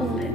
all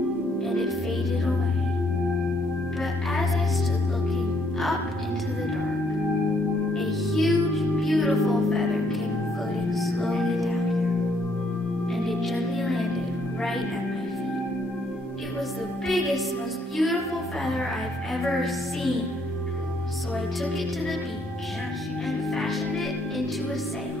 ever seen. So I took it to the beach and fashioned it into a sail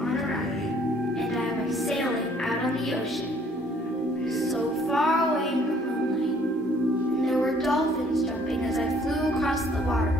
on a raft, and I went sailing out on the ocean, so far away in the moonlight. And there were dolphins jumping as I flew across the water.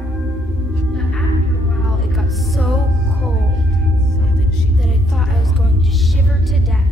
But after a while, it got so cold that I thought I was going to shiver to death.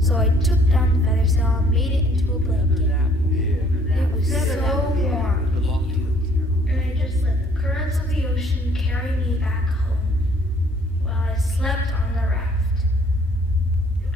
So I took down the feather sail and made it into a blanket. It so warm. And I just let the currents of the ocean carry me back home while I slept on the raft.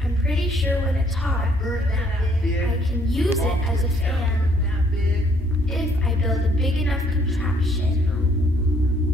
I'm pretty sure when it's hot, I can use it as a fan if I build a big enough contraption.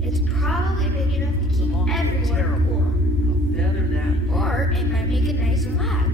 It's probably big enough to keep everyone cool. Or it might make a nice flag.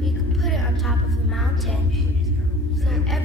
We could put it on top of the mountain so everyone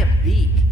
giant beak.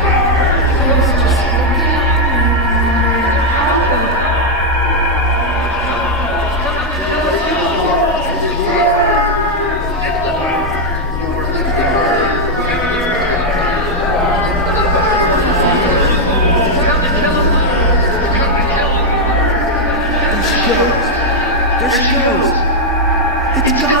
It's her.